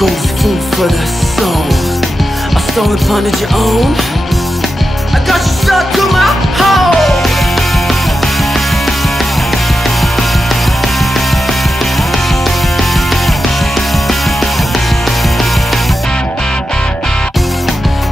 Goes food for the soul. A stolen plundered your own. I got you stuck to my hole.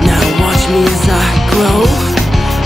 Now watch me as I grow.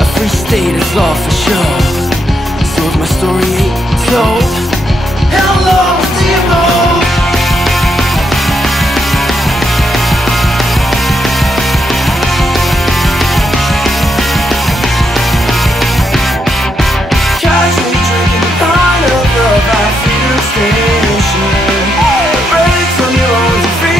A free state is all for sure.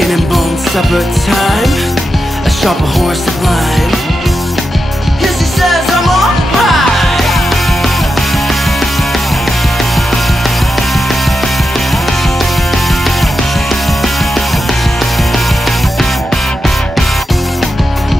Skin and bone supper time. A sharper horse sublime Yes, he says I'm alright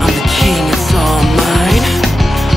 I'm the king, it's all mine.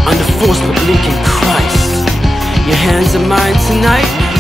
Under force but leaking Christ. Your hands are mine tonight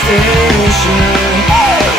station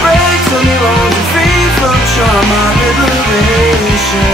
Break till you are free from trauma liberation.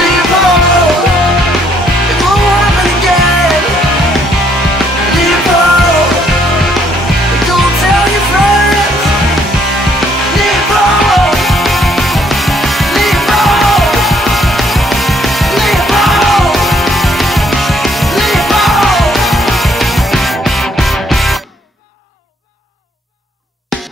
Leave home